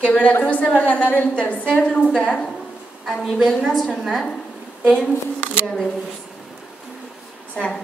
Que Veracruz se va a ganar el tercer lugar a nivel nacional en diabetes. O sea,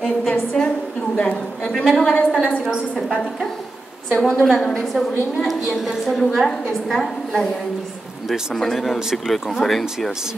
en tercer lugar. En primer lugar está la cirrosis hepática, segundo la anorexia bulimia y en tercer lugar está la diabetes. De esta manera, el ciclo de conferencias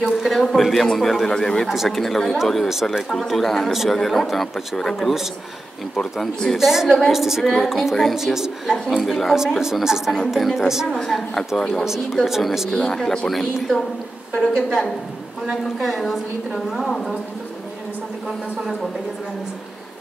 del Día Mundial de la Diabetes aquí en el auditorio de Sala de Cultura en la ciudad de Alautamapach, Veracruz. Importante es este ciclo de conferencias donde las personas están atentas a todas las explicaciones que da la ponente. Pero ¿qué tal? Una coca de dos litros, ¿no? O dos litros sé cuántas son las botellas grandes.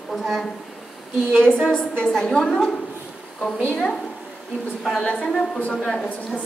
O sea, y eso es desayuno, comida, y pues para la cena, pues otra vez, o sea,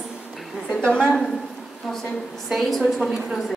se toman, no sé, seis, ocho litros de